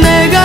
내가